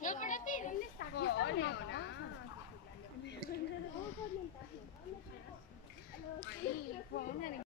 No, para ti, ¿dónde está? Aquí está oh, no, no.